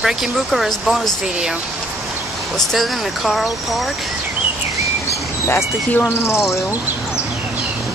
Breaking Bucharest bonus video. We're still in the Carol Park. That's the Hero Memorial.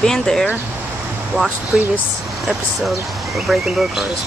Been there. Watched the previous episode of Breaking Bucharest.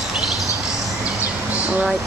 Alright.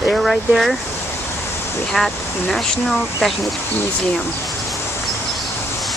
There, right there, we had National Technic Museum.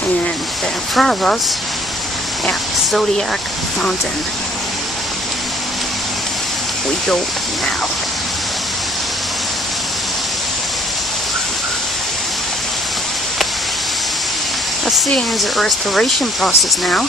And in front of us, yeah, Zodiac Fountain go now. Let's see in the restoration process now.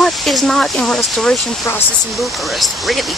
What is not in restoration process in Bucharest? Really?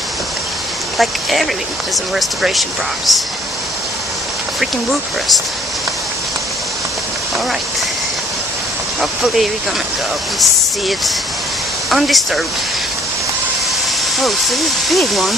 Like everything is in restoration process. Freaking Bucharest. Alright. Hopefully we're gonna go and see it undisturbed. Oh, so this big one.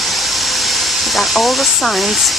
Got all the signs.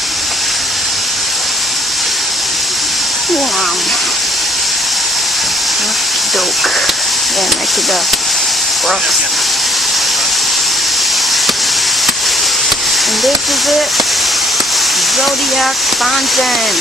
Wow. Doke. Yeah, next to the rocks. And this is it. Zodiac Fountain.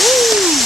Woo!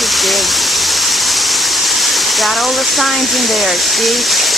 It's big. Got all the signs in there, see?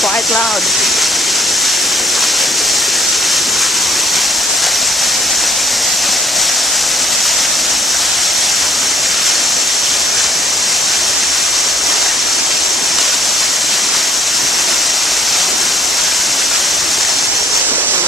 Quite loud.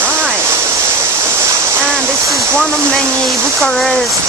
Right. And this is one of many Bucharest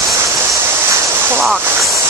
clocks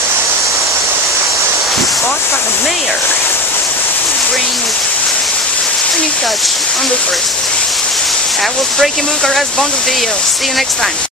bought by the mayor bring new touch on the first. I was breaking Bucharest bonus video. See you next time.